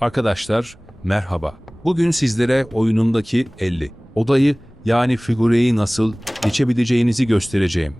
Arkadaşlar merhaba. Bugün sizlere oyunundaki 50 odayı yani figureyi nasıl geçebileceğinizi göstereceğim.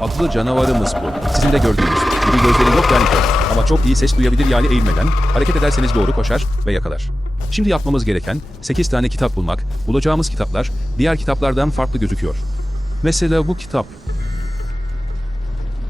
Adlı canavarımız bu. Sizin de gördüğünüz gibi gözleri yok yani. Ama çok iyi ses duyabilir yani eğilmeden. Hareket ederseniz doğru koşar ve yakalar. Şimdi yapmamız gereken 8 tane kitap bulmak. Bulacağımız kitaplar diğer kitaplardan farklı gözüküyor. Mesela bu kitap.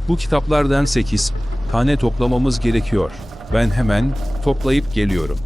Bu kitaplardan 8 tane toplamamız gerekiyor. Ben hemen toplayıp geliyorum.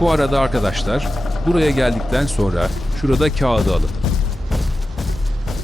Bu arada arkadaşlar, buraya geldikten sonra şurada kağıdı alın.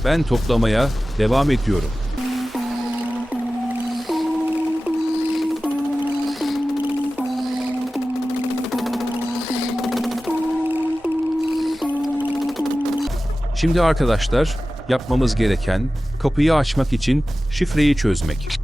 Ben toplamaya devam ediyorum. Şimdi arkadaşlar, yapmamız gereken kapıyı açmak için şifreyi çözmek.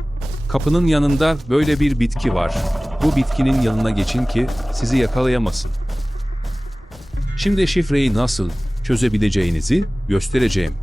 Kapının yanında böyle bir bitki var. Bu bitkinin yanına geçin ki sizi yakalayamasın. Şimdi şifreyi nasıl çözebileceğinizi göstereceğim.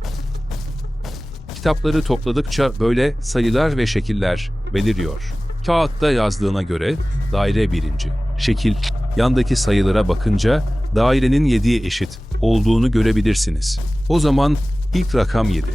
Kitapları topladıkça böyle sayılar ve şekiller beliriyor. Kağıtta yazdığına göre daire birinci. Şekil, yandaki sayılara bakınca dairenin 7'ye eşit olduğunu görebilirsiniz. O zaman ilk rakam 7.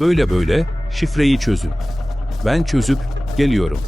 Böyle böyle şifreyi çözün. Ben çözüp geliyorum.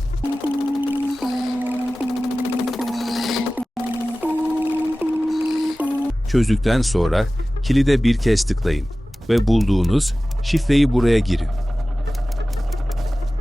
Çözdükten sonra kilide bir kez tıklayın ve bulduğunuz şifreyi buraya girin.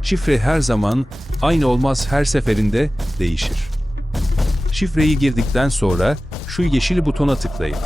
Şifre her zaman aynı olmaz her seferinde değişir. Şifreyi girdikten sonra şu yeşil butona tıklayın.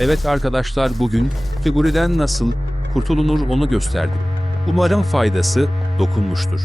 Evet arkadaşlar bugün figürden nasıl kurtulunur onu gösterdim. Umarım faydası dokunmuştur.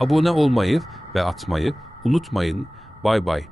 Abone olmayı ve atmayı unutmayın. Bay bay.